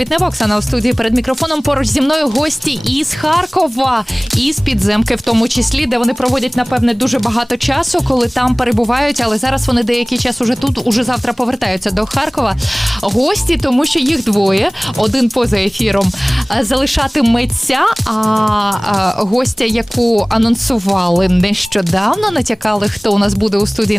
Квітнева, Оксана у студії перед мікрофоном. Поруч зі мною гості із Харкова, із підземки, в тому числі, де вони проводять напевне дуже багато часу, коли там перебувають. Але зараз вони деякий час уже тут, уже завтра повертаються до Харкова. Гості, тому що їх двоє. Один поза ефіром е, залишатиметься. А, гостя, яку анонсували нещодавно, натякали, хто у нас буде у студії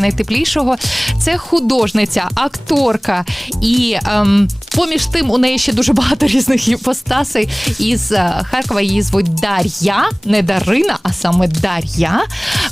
найтеплішого. Це художниця, акторка і ем, поміж тим у неї ще дуже багато різних іпостасей. Із е, Харкова її звуть Дар'я, не Дарина, а саме Дар'я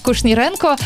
Кушніренко.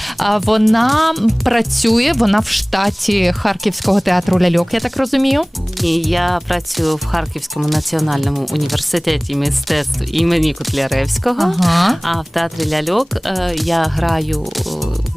Вона працює, вона в штаті Харківського театру ляльок. Я так розумію. Ні, я працюю в Харківському національному університеті мистецтв імені Котляревського. Ага. А в театрі ляльок е, я граю е,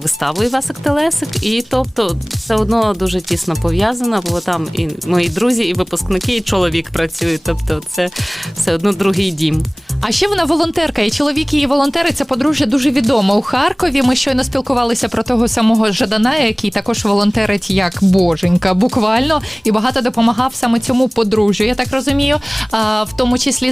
виставу Івасик Телесик, і тобто все одно дуже тісно пов'язано, бо там і мої друзі, і випускники, і чоловік працюють. Тобто, це все одно другий дім. А ще вона волонтерка, і чоловік її волонтери. Це подружжя дуже відомо у Харкові. Ми щойно спілкувалися про того самого Жадана, який також волонтерить як боженька, буквально і багато допомагав саме цьому подружжю. Я так розумію, а, в тому числі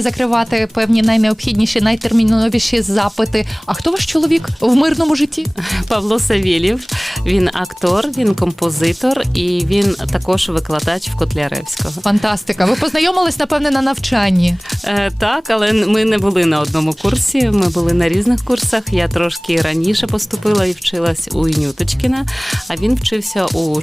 закривати певні найнеобхідніші, найтерміновіші запити. А хто ваш чоловік в мирному житті? Павло Савєлєв, він актор, він композитор і він також викладач в Котляревського. Фантастика. Ви познайомились, напевне, на навчанні. Е, так, але ми не були на одному курсі. Ми були на різних курсах. Я трошки раніше поступила і вчилась у Інюточкіна. А він вчився у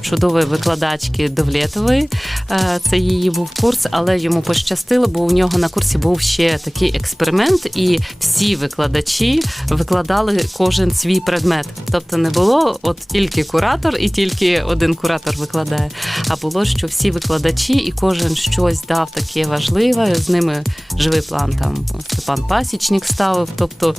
чудової викладачки Довлєтової. Е, Це її був курс, але йому пощастило, бо у нього на курсі був ще такий експеримент, і всі викладачі викладали кожен свій предмет. Тобто не було от тільки куратор і тільки один куратор викладає. А було, що всі викладачі і кожен щось дав таке важливе. З ними живий план там Степан Пасічник ставив. Тобто,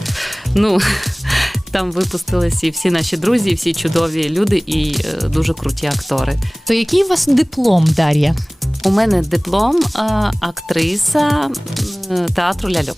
ну там випустилися і всі наші друзі, і всі чудові люди і е, дуже круті актори. То який у вас диплом, Дар'я? У мене диплом актриса театру ляльок.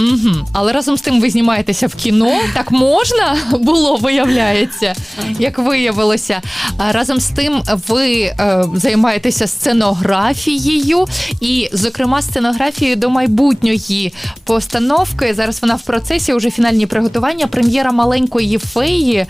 Угу. Але разом з тим ви знімаєтеся в кіно. Так можна було, виявляється, як виявилося. А Разом з тим ви е, займаєтеся сценографією, і, зокрема, сценографією до майбутньої постановки. Зараз вона в процесі уже фінальні приготування. Прем'єра маленької феї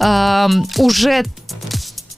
е, уже.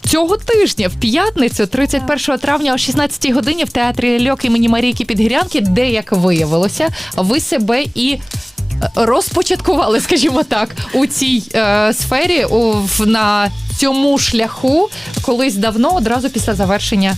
Цього тижня, в п'ятницю, 31 травня о 16 годині в театрі Льок імені Марійки Підгірянки, де, як виявилося, ви себе і е, розпочаткували, скажімо так, у цій е, сфері, у, в, на цьому шляху, колись давно, одразу після завершення.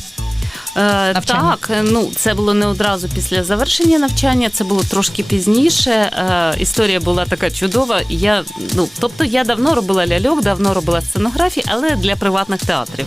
Е, Навчання. так, ну це було не одразу після завершення навчання, це було трошки пізніше. Е, історія була така чудова. Я ну тобто я давно робила ляльок, давно робила сценографії, але для приватних театрів.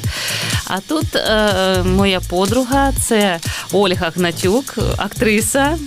А тут е, моя подруга, це Ольга Гнатюк, актриса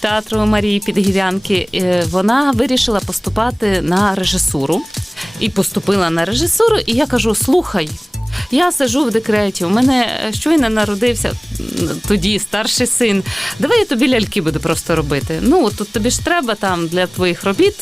театру Марії Підгірянки. Е, вона вирішила поступати на режисуру і поступила на режисуру. І я кажу: слухай. Я сижу в декреті. У мене е, щойно народився тоді старший син. Давай я тобі ляльки буду просто робити. Ну тут тобі ж треба там для твоїх робіт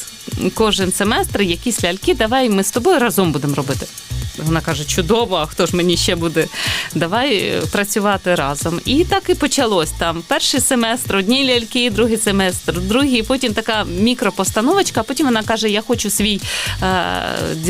кожен семестр якісь ляльки. Давай ми з тобою разом будемо робити. Вона каже: чудово, а хто ж мені ще буде? Давай е, працювати разом. І так і почалось там. Перший семестр, одні ляльки, другий семестр, другий, потім така мікропостановочка. Потім вона каже: Я хочу свій е,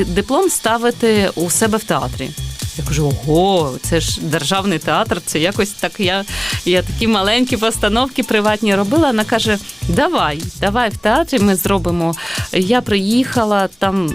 диплом ставити у себе в театрі. Я кажу, ого, це ж державний театр, це якось так. Я, я такі маленькі постановки приватні робила. Вона каже: Давай, давай в театрі ми зробимо. Я приїхала там,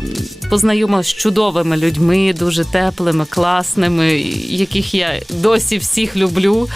познайомилася з чудовими людьми, дуже теплими, класними, яких я досі всіх люблю.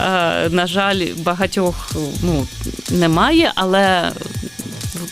Е, на жаль, багатьох ну, немає, але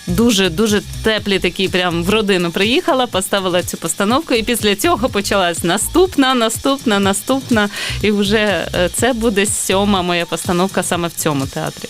дуже дуже теплі такі, прям в родину приїхала, поставила цю постановку, і після цього почалась наступна, наступна, наступна. І вже е, це буде сьома моя постановка саме в цьому театрі.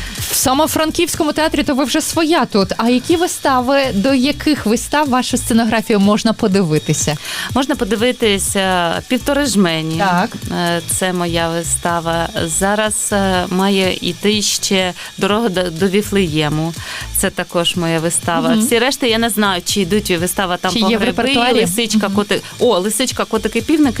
В самофранківському театрі то ви вже своя тут. А які вистави, до яких вистав вашу сценографію можна подивитися? Можна подивитися півтори жмені. Так. Е, Це моя вистава. Зараз е, має йти ще дорога до, до Віфлеєму. Це також моя вистава. Мгм. Всі решти я не знаю, чи йдуть вистава там Чи по є в гриби, репертуарі? лисичка, Мгм. котик. О, лисичка, котик і півник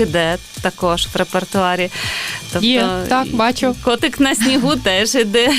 іде також в репертуарі. Тобто, Є, так, бачу. Котик на снігу теж іде.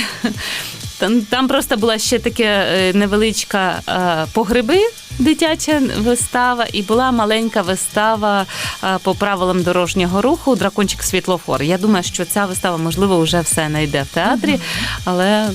Там, там просто була ще таке е, невеличка е, погреби. Дитяча вистава, і була маленька вистава е, по правилам дорожнього руху Дракончик світлофор. Я думаю, що ця вистава, можливо, вже все не йде в театрі, але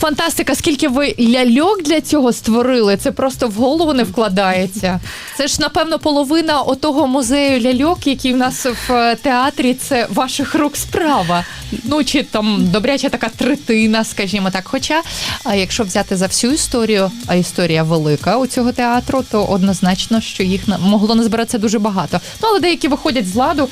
Фантастика, скільки ви ляльок для цього створили, це просто в голову не вкладається. Це ж, напевно, половина отого музею ляльок, який в нас в е, театрі, це ваших рук справа. Ну, чи там добряча така третина, скажімо так. Хоча, а якщо взяти за всю історію, а історія велика у цього театру, то однозначно, що їх могло назбиратися дуже багато. Ну, але деякі виходять з ладу,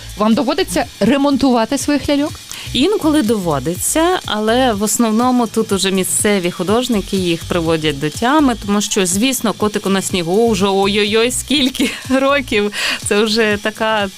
вам доводиться ремонтувати своїх ляльок? Інколи доводиться. Але в основному тут уже місцеві художники їх приводять до тями, тому що, звісно, котику на снігу вже ой-ой-ой, скільки років. Це вже така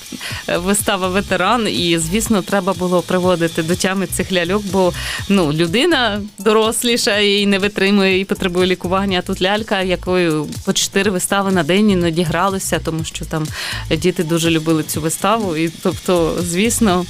е, вистава ветеран, і звісно, треба було приводити до тями цих ляльок, бо ну людина доросліша і не витримує і потребує лікування. А тут лялька, якою по чотири вистави на день іноді гралися, тому що там діти дуже любили цю виставу. І тобто, звісно,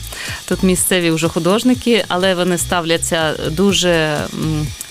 тут місцеві вже художники, але вони ставляться дуже.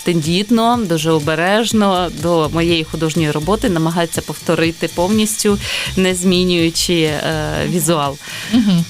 Тендітно, дуже обережно до моєї художньої роботи намагаються повторити повністю, не змінюючи е, візуал. Угу.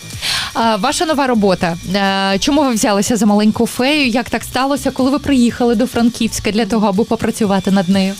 А, ваша нова робота. Е, чому ви взялися за маленьку фею? Як так сталося, коли ви приїхали до Франківська для того, аби попрацювати над нею?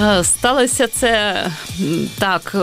Е, Сталося це так.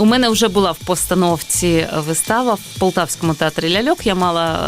Е, У мене вже була в постановці вистава в Полтавському театрі ляльок. Я мала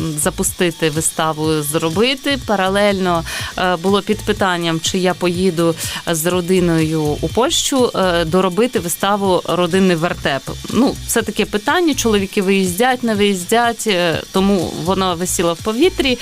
е, запустити виставу, зробити. Паралельно е, було під питанням, чи я поїду з родиною у Польщу е, доробити виставу Родинний вертеп. Ну, це таке питання. Чоловіки виїздять, не виїздять, е, тому воно висіло в повітрі.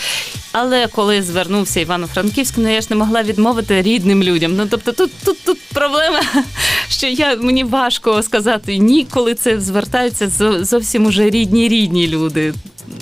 Але коли звернувся Івано-Франківськ, ну я ж не могла відмовити рідним людям. Ну тобто, тут, тут, тут проблема, що я мені важко сказати ні, коли це звертаються зовсім уже рідні рідні люди.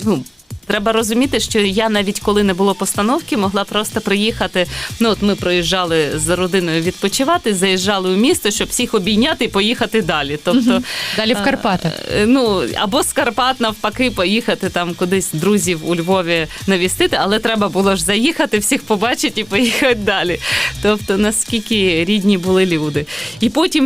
Ну. Треба розуміти, що я навіть коли не було постановки, могла просто приїхати. Ну от ми проїжджали з родиною відпочивати, заїжджали у місто, щоб всіх обійняти і поїхати далі. Тобто, Далі в Карпати. Е, Ну або з Карпат навпаки поїхати там кудись друзів у Львові навістити, але треба було ж заїхати, всіх побачити і поїхати далі. Тобто, наскільки рідні були люди. І потім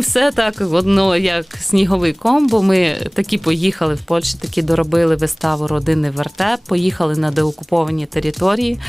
все так одно, як сніговий ком, бо ми такі поїхали в Польщі, такі доробили виставу Родинний вертеп, поїхали на деокуповані території.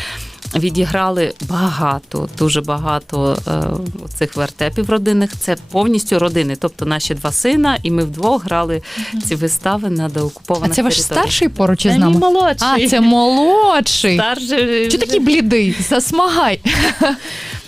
Відіграли багато, дуже багато е, цих вертепів родинних. Це повністю родини, тобто наші два сина, і ми вдвох грали ці вистави на А це ваш територіях. старший поруч із Та нами? мій молодший. А, це молодший. Старший. Чи такий блідий? Засмагай.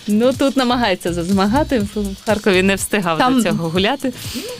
Ну тут намагається зазмагати. В Харкові не встигав Там- до цього гуляти.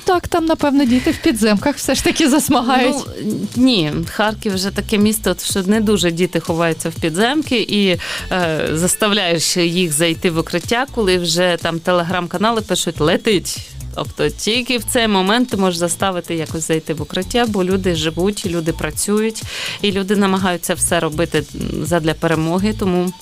Так, там, напевно, діти в підземках все ж таки засмагають. Ну, ні, Харків вже таке місто, що не дуже діти ховаються в підземки і е, заставляєш їх зайти в укриття, коли вже там телеграм-канали пишуть летить. Тобто тільки в цей момент ти можеш заставити якось зайти в укриття, бо люди живуть, люди працюють, і люди намагаються все робити задля перемоги. Тому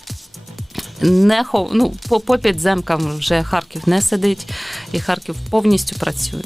не хов... ну, по, по підземкам вже Харків не сидить, і Харків повністю працює.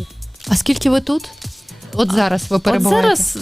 А скільки ви тут? От зараз ви От зараз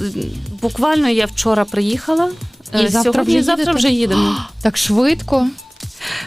буквально я вчора приїхала. І е, завтра сьогодні, вже завтра вже їдемо. Так швидко.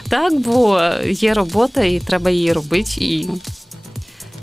Так, бо є робота, і треба її робити, і,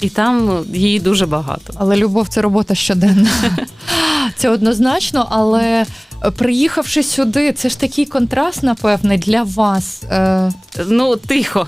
і там її дуже багато. Але любов це робота щоденна. Це однозначно, але е, приїхавши сюди, це ж такий контраст, напевне, для вас. Е, Ну, тихо.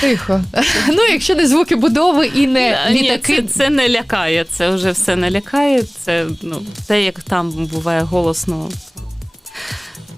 тихо. Ну, якщо не звуки будови і не Ні, літаки. це, це не лякає. Це вже все не лякає. Це ну, те, як там буває голосно.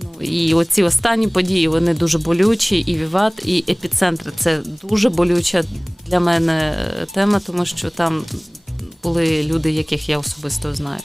Ну, і оці останні події вони дуже болючі, і Віват, і епіцентр це дуже болюча для мене е, тема, тому що там були люди, яких я особисто знаю.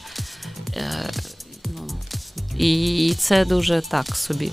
І це дуже так собі.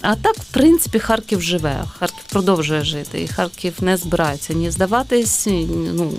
А так, в принципі, Харків живе. Харків продовжує жити. І Харків не збирається ні здаватись, ну,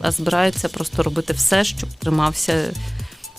а збирається просто робити все, щоб тримався.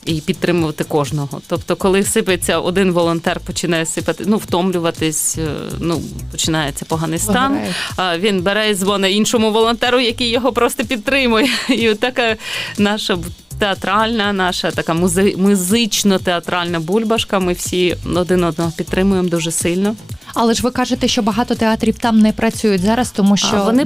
І підтримувати кожного. Тобто, коли сипеться один волонтер, починає сипати, ну втомлюватись, е, ну починається поганий стан. Виграють. А він бере і дзвонить іншому волонтеру, який його просто підтримує. І така наша театральна, наша така музи- музично-театральна бульбашка. Ми всі один одного підтримуємо дуже сильно. Але ж ви кажете, що багато театрів там не працюють зараз, тому що А вони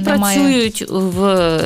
немає... працюють в е,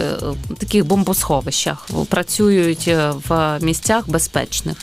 таких бомбосховищах, працюють е, в місцях безпечних.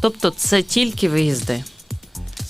Тобто це тільки виїзди.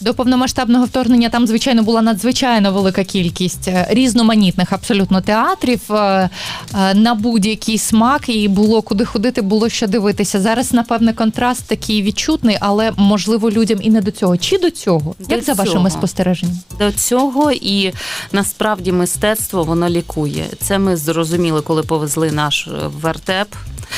До повномасштабного вторгнення там, звичайно, була надзвичайно велика кількість е, різноманітних абсолютно театрів е, е, на будь-який смак, і було куди ходити, було що дивитися. Зараз, напевне, контраст такий відчутний, але можливо людям і не до цього. Чи до цього? До Як за вашими спостереженнями? до цього, і насправді мистецтво воно лікує. Це ми зрозуміли, коли повезли наш вертеп.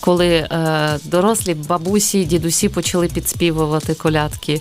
Коли е, дорослі бабусі, і дідусі почали підспівувати колядки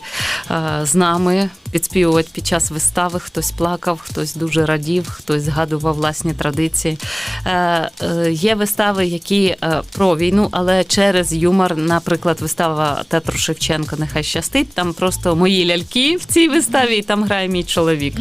е, з нами, підспівувати під час вистави. Хтось плакав, хтось дуже радів, хтось згадував власні традиції. Е, е, є вистави, які е, про війну, але через юмор, наприклад, вистава Театру Шевченка Нехай щастить. Там просто мої ляльки в цій виставі, і там грає мій чоловік.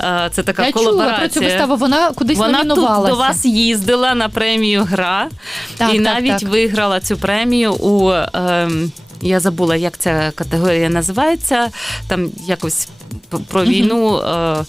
Е, Це така Я чула про цю виставу. Вона кудись Вона тут номінувалася. до вас їздила на премію Гра Так, і навіть так. виграла цю премію у. Ем, я забула, як ця категорія називається. Там якось про війну е,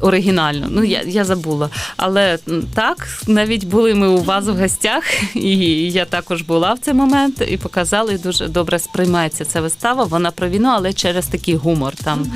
оригінально. Ну, я, я забула. Але так, навіть були ми у вас в гостях, і я також була в цей момент, і показали, і дуже добре сприймається ця вистава. Вона про війну, але через такий гумор. Там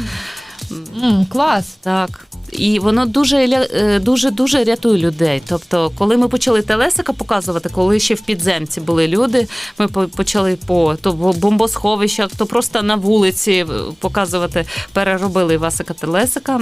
М, клас. так. І воно дуже ля- е, дуже дуже рятує людей. Тобто, коли ми почали телесика показувати, коли ще в підземці були люди, ми по- почали по то в бомбосховищах, то просто на вулиці е, показувати, переробили Івасика Телесика.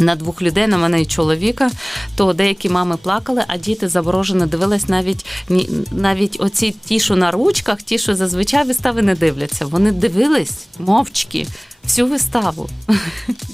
На двох людей, на мене і чоловіка, то деякі мами плакали, а діти заворожено дивились навіть ні- навіть оці ті, що на ручках, ті, що зазвичай вистави не дивляться. Вони дивились мовчки всю виставу.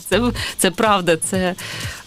Це, це правда. Це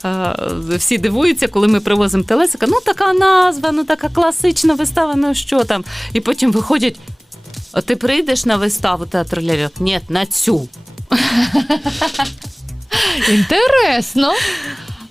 е, всі дивуються, коли ми привозимо телесика. Ну така назва, ну така класична вистава, ну що там. І потім виходять. А ти прийдеш на виставу театру ляльок? Ні, на цю. Інтересно.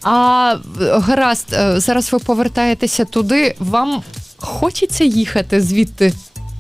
А гаразд, е, зараз ви повертаєтеся туди. Вам хочеться їхати звідти?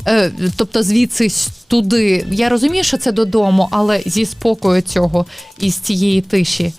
Е, Тобто звідси туди. Я розумію, що це додому, але зі спокою цього і з цієї тиші.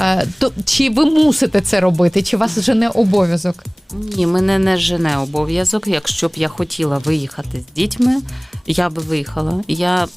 Е, То чи ви мусите це робити, чи вас вже не обов'язок? Ні, мене не жене обов'язок. Якщо б я хотіла виїхати з дітьми, я би виїхала. Я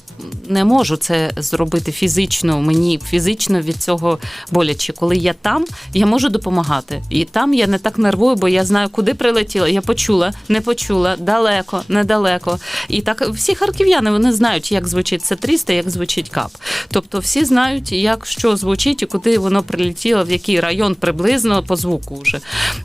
не можу це зробити фізично. Мені фізично від цього боляче. Коли я там, я можу допомагати. І там я не так нервую, бо я знаю, куди прилетіла. Я почула, не почула, далеко, недалеко. І так всі харків'яни вони знають, як звучить це 300, як звучить кап. Тобто всі знають, як що звучить і куди воно прилетіло, в який район приблизно по звуку вже.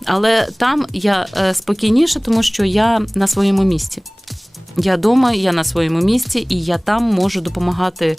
Але там я е, спокійніше, тому що я на своєму місці. Я вдома, я на своєму місці, і я там можу допомагати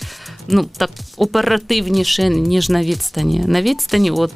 ну так оперативніше, ніж на відстані. На відстані, от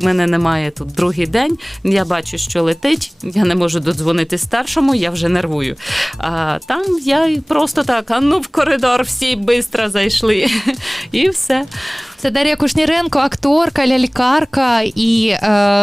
в мене немає тут другий день. Я бачу, що летить. Я не можу додзвонити старшому, я вже нервую. А там я просто так, а ну в коридор, всі швидко зайшли, і все. Це Дар'я Кушніренко, акторка, лялькарка і е,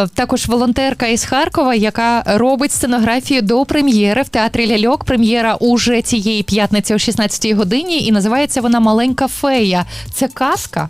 також волонтерка із Харкова, яка робить сценографію до прем'єри в театрі ляльок. Прем'єра уже цієї п'ятниці о 16-й годині, і називається вона Маленька фея. Це казка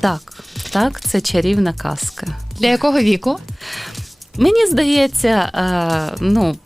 Так, так, це чарівна казка. для якого віку? Мені здається, е, ну.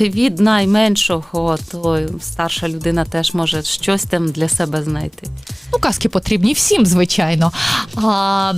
Від найменшого, то старша людина теж може щось там для себе знайти. Ну, казки потрібні всім, звичайно. А,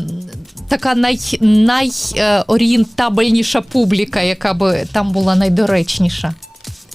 така най, найорієнтабельніша публіка, яка би там була найдоречніша.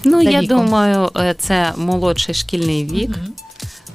Ну, За я віком. думаю, е, це молодший шкільний вік.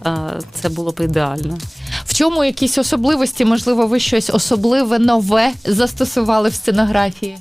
Е, Це було б ідеально. В чому якісь особливості? Можливо, ви щось особливе нове застосували в сценографії?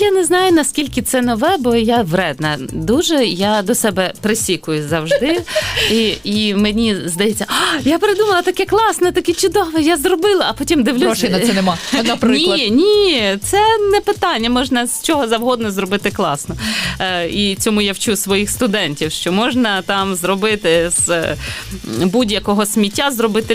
Я не знаю наскільки це нове, бо я вредна. Дуже я до себе присікую завжди. І, і мені здається, а, я придумала таке класне, таке чудове, я зробила, а потім дивлюся. Грошей на це нема. Наприклад. Ні, ні, це не питання. Можна з чого завгодно зробити класно. Е, і цьому я вчу своїх студентів, що можна там зробити з будь-якого сміття зробити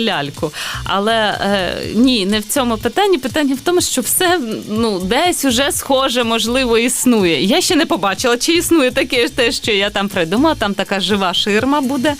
ляльку. Але е, ні, не в цьому питанні. Питання в тому, що все ну, десь уже схоже, можливо, існує. Я ще не побачила, чи існує таке ж те, що я там придумала. Там така жива ширма буде.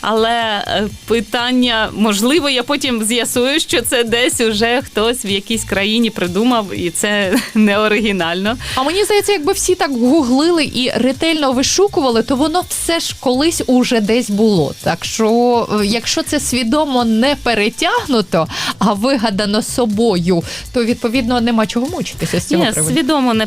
Але е, питання, можливо, я потім з'ясую, що це десь уже хтось в якійсь країні придумав, і це не оригінально. А мені здається, якби всі так гуглили і ретельно вишукували, то воно все ж колись уже десь було. Так що, е, якщо це свідомо не перетягнуто, а вигадано собою, то відповідно нема чого мучитися з цього Ні, приводу. свідомо не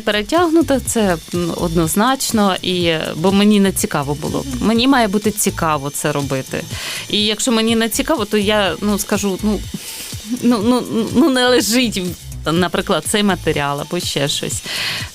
перетягнуто, це однозначно, і бо мені не цікаво було. Мені має бути цікаво це робити. І якщо мені не цікаво, то я ну скажу, ну ну, ну, ну не лежить. Наприклад, цей матеріал або ще щось.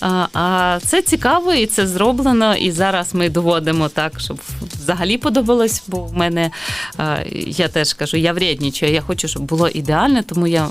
А, це цікаво і це зроблено. І зараз ми доводимо так, щоб взагалі подобалось. Бо в мене я теж кажу, я вреднічаю, я хочу, щоб було ідеальне, тому я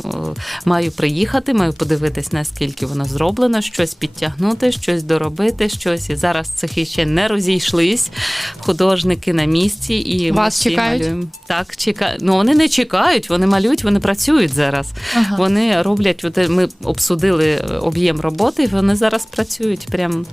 маю приїхати, маю подивитись, наскільки воно зроблено, щось підтягнути, щось доробити, щось. І зараз цехи ще не розійшлись. Художники на місці і ми Вас всі чекають? малюємо. Так, чекають. Ну вони не чекають, вони малюють, вони працюють зараз. Ага. Вони роблять, ми обсудили е, об'єм роботи, і вони зараз працюють. Прям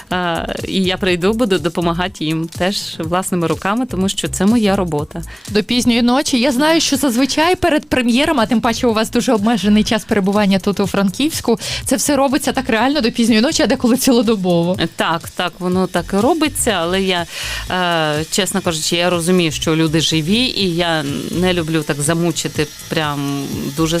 а, і я прийду, буду допомагати їм теж власними руками, тому що це моя робота. До пізньої ночі. Я знаю, що зазвичай перед прем'єром, а тим паче у вас дуже обмежений час перебування тут у Франківську. Це все робиться так реально до пізньої ночі, а деколи цілодобово. Так, так, воно так і робиться, але я, е, чесно кажучи, я розумію, що люди живі, і я не люблю так замучити прям дуже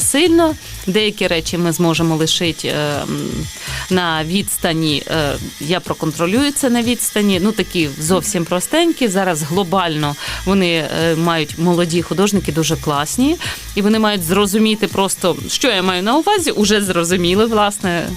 сильно. Деякі речі ми зможемо лишити е, на відстані. Е, я проконтролюю це на відстані. Ну такі зовсім простенькі. Зараз глобально вони е, мають молоді художники дуже класні, і вони мають зрозуміти просто, що я маю на увазі. Уже зрозуміли, власне.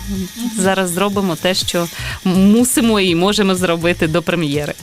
Зараз зробимо те, що мусимо і можемо зробити до прем'єри.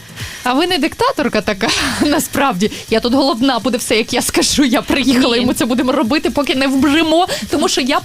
А ви не диктаторка така, насправді. Я тут головна, буде все, як я скажу. Я приїхала, Ні. і ми це будемо робити, поки не вбримо, тому що я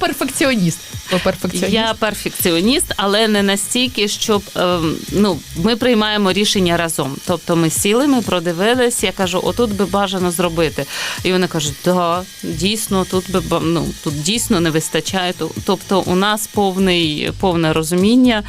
перфекціоніст. Перфекціоніст. Я перфекціоніст, але не настільки, щоб ем, ну ми приймаємо рішення разом. Тобто ми сіли, ми продивились. Я кажу, отут би бажано зробити. І вони кажуть, да, дійсно, тут би ну, тут дійсно не вистачає. Тобто, у нас повний повне розуміння,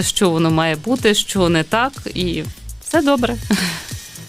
що воно має бути, що не так, і все добре.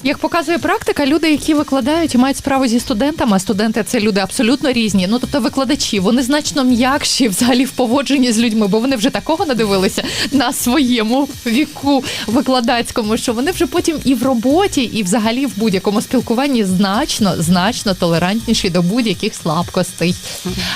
Як показує практика, люди, які викладають і мають справу зі студентами, а студенти це люди абсолютно різні. Ну тобто викладачі, вони значно м'якші взагалі в поводженні з людьми, бо вони вже такого надивилися на своєму віку викладацькому, що вони вже потім і в роботі, і взагалі в будь-якому спілкуванні значно, значно толерантніші до будь-яких слабкостей.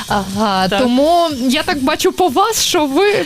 Ага, Так. тому я так бачу по вас, що ви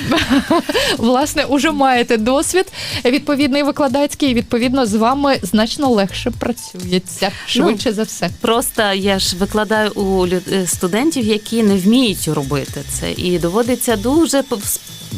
власне уже маєте досвід відповідний викладацький, і відповідно з вами значно легше працюється швидше за все. Просто я ж викладаю у е, студентів, які не вміють робити це, і доводиться дуже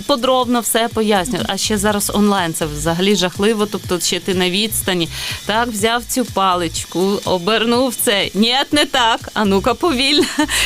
подробно все пояснювати. А ще зараз онлайн це взагалі жахливо. Тобто, ще ти на відстані так взяв цю паличку, обернув це. Ні, не так. А ну-ка повільно.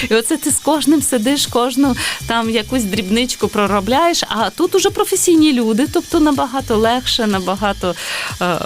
І оце ти з кожним сидиш, кожну там якусь дрібничку проробляєш. А тут уже професійні люди, тобто набагато легше, набагато. Е-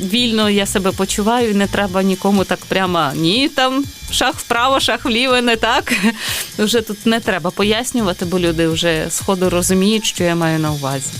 вільно я себе почуваю, і не треба нікому так прямо ні там шах вправо, шах вліво, не так. Вже тут не треба пояснювати, бо люди вже сходу розуміють, що я маю на увазі.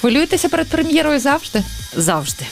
Хвилюєтеся перед прем'єрою завжди? Завжди.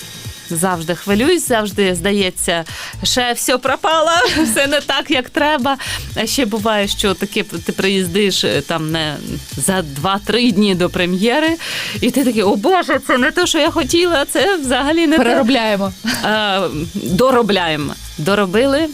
Завжди хвилююсь, завжди здається, ще все пропало, все не так, як треба. А ще буває, що таке ти приїздиш е, там не за 2-3 дні до прем'єри, і ти такий, о Боже, це не те, що я хотіла, це взагалі не. Переробляємо. Е, доробляємо. Доробили.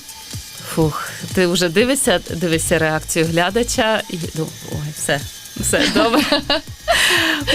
Фух, ти вже дивишся, дивишся реакцію глядача і думаю, ой, все, все добре.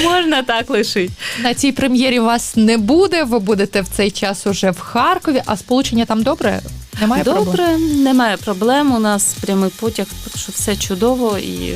Можна так лишити. На цій прем'єрі вас не буде. Ви будете в цей час уже в Харкові, а сполучення там добре? Немає проблем? Добре, немає проблем. У нас прямий потяг, так що все чудово і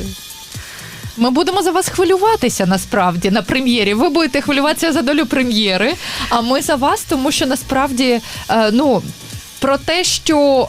Ми будемо за вас хвилюватися насправді на прем'єрі. Ви будете хвилюватися за долю прем'єри, а ми за вас, тому що насправді е, ну про те, що.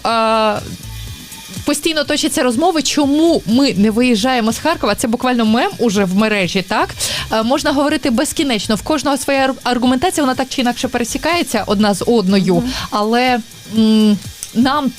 Постійно точаться розмови, чому ми не виїжджаємо з Харкова. Це буквально мем уже в мережі. Так Е, можна говорити безкінечно. В кожного своя ар- аргументація, вона так чи інакше пересікається одна з одною, але м, нам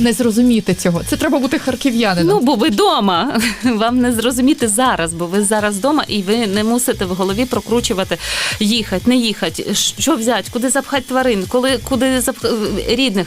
не зрозуміти цього. Це треба бути харків'янином. Ну, бо ви вдома. Вам не зрозуміти зараз, бо ви зараз вдома, і ви не мусите в голові прокручувати їхати, не їхати, що взяти, куди запхати тварин, коли куди запх... рідних,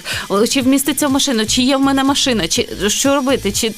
чи вміститься в машину, чи є в мене машина, чи що робити, чи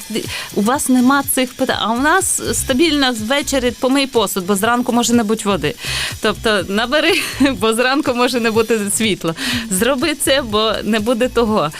у вас нема цих питань. А у нас стабільно ввечері помий посуд, бо зранку може не бути води. Тобто набери, бо зранку може не бути світла. Зроби це, бо не буде того.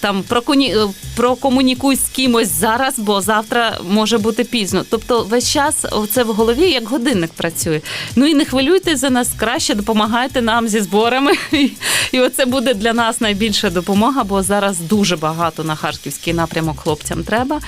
Там проконі... прокомунікуй з кимось зараз, бо завтра може бути пізно. Тобто весь час це в голові як годинник працює. Ну і не хвилюйтесь за нас краще, допомагайте нам зі зборами. І, оце буде для нас найбільша допомога, бо зараз дуже багато на харківський напрямок хлопцям треба.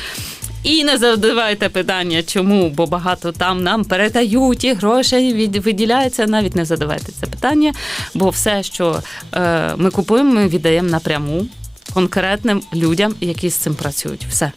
І не задавайте питання, чому, бо багато там нам передають і гроші від- виділяються. Навіть не задавайте це питання, бо все, що е, ми купуємо, ми віддаємо напряму конкретним людям, які з цим працюють. Все.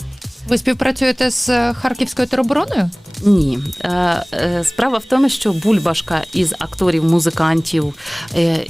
Ви співпрацюєте з е, Харківською теробороною? Ні, Е, е, справа в тому, що бульбашка із акторів, музикантів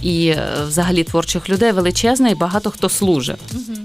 і взагалі творчих людей величезна, і багато хто служить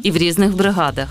і в різних бригадах,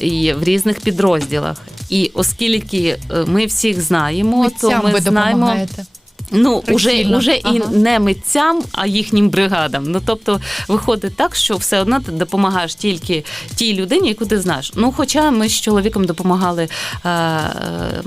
і в різних підрозділах. І оскільки ми всіх знаємо, то ми ви знаємо. допомагаєте. Ну, уже, уже Ага. і не митцям, а їхнім бригадам. Ну тобто виходить так, що все одно ти допомагаєш тільки тій людині, яку ти знаєш. Ну, хоча ми з чоловіком допомагали. Е, е,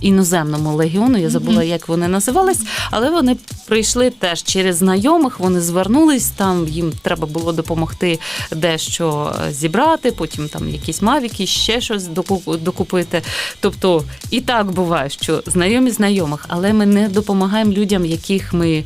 Іноземному легіону, я забула, як вони називались, але вони прийшли теж через знайомих. Вони звернулись там. Їм треба було допомогти дещо зібрати, потім там якісь мавіки, ще щось доку- докупити. Тобто і так буває, що знайомі знайомих, але ми не допомагаємо людям, яких ми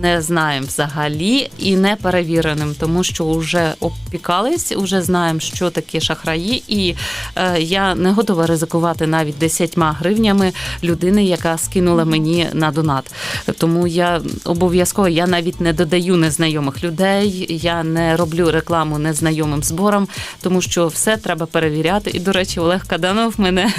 не знаємо взагалі і не перевіреним, тому що вже опікались, вже знаємо, що таке шахраї, і е, я не готова ризикувати навіть 10 гривнями людини, яка скинула мені на донат. Тому я обов'язково я навіть не додаю незнайомих людей, я не роблю рекламу незнайомим зборам, тому що все треба перевіряти. І, до речі, Олег Каданов мене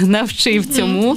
навчив цьому.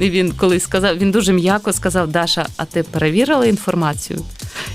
І він колись сказав, він дуже м'яко сказав: Даша, а ти перевірила інформацію?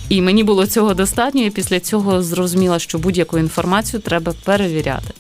І мені було цього достатньо. І після цього зрозуміла, що будь-яку інформацію треба перевіряти.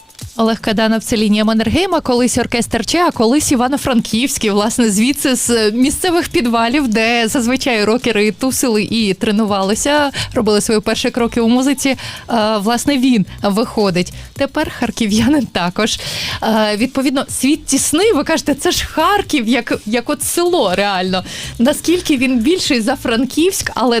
Олег Каданов це лінія Маннергейма, колись оркестр Че, а колись Івано-Франківський, власне, звідси з місцевих підвалів, де зазвичай рокери тусили і тренувалися, робили свої перші кроки у музиці. е, Власне, він виходить. Тепер харків'янин також. Е, Відповідно, світ тісний. Ви кажете, це ж Харків, як, як от село, реально. Наскільки він більший за Франківськ, але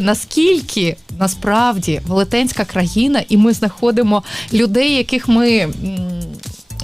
наскільки насправді велетенська країна, і ми знаходимо людей, яких ми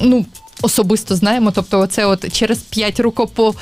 ну, особисто знаємо. Тобто, оце от через п'ять рукопо.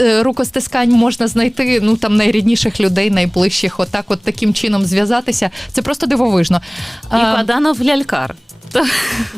е, Рукостискань можна знайти ну там найрідніших людей, найближчих, отак, от таким чином зв'язатися. Це просто дивовижно. І А, Паданов лялькар.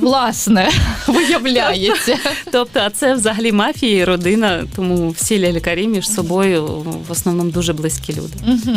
власне, виявляється. Тобто, а це взагалі мафія і родина, тому всі лялькарі між собою в основному дуже близькі люди. Угу.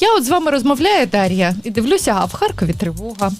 Я от з вами розмовляю, Дар'я, і дивлюся, а в Харкові тривога.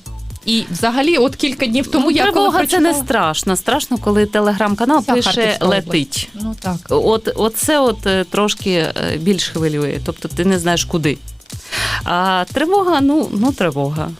І взагалі, от кілька днів тому ну, я коли тривога це не страшно. Страшно, коли телеграм-канал Вся пише летить. Ну так. От, от це от е, трошки е, більш хвилює, тобто ти не знаєш куди. А тривога, ну, ну тривога.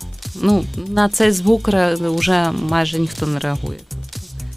Ну, на цей звук вже майже ніхто не реагує.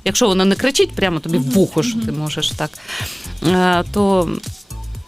Якщо воно не кричить прямо тобі в вухо, що ти можеш так, е, то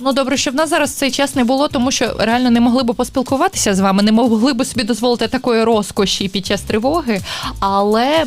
Ну добре, що в нас зараз цей час не було, тому що реально не могли би поспілкуватися з вами, не могли би собі дозволити такої розкоші під час тривоги. Але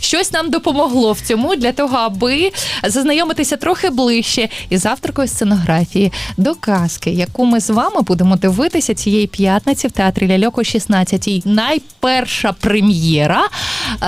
щось нам допомогло в цьому для того, аби зазнайомитися трохи ближче із авторкою сценографії до казки, яку ми з вами будемо дивитися цієї п'ятниці в театрі Ляльок о 16-й. Найперша прем'єра.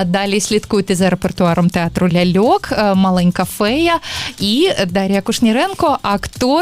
Далі слідкуйте за репертуаром театру Ляльок, е, маленька фея і Дар'я Кушніренко,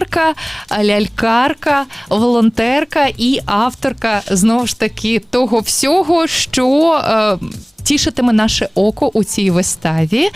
акторка, лялькарка, волонтерка і авторка знову ж таки того всього, що. е, тішитиме наше око у цій виставі.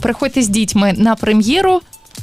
Приходьте з дітьми на прем'єру.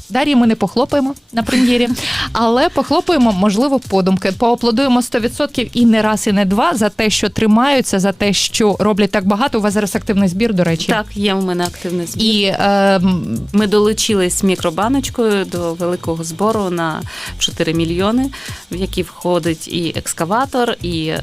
Дар'ї ми не похлопаємо на прем'єрі, але похлопаємо, можливо, подумки. Поаплодуємо 100% і не раз, і не два за те, що тримаються, за те, що роблять так багато. У вас зараз активний збір, до речі. Так, є у мене активний збір. І ем, Ми долучились мікробаночкою до великого збору на 4 мільйони, в який входить і екскаватор, і е,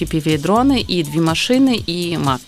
fpv дрони, і дві машини, і мак.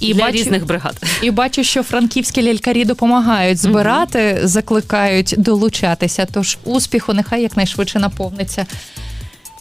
І для бачу- різних бригад. І бачу, що франківські лялькарі допомагають збирати, закликають долучатися. Тож успіху нехай якнайшвидше наповниться.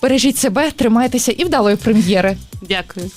Бережіть себе, тримайтеся і вдалої прем'єри. Дякую.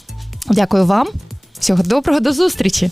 Дякую вам. Всього доброго, до зустрічі.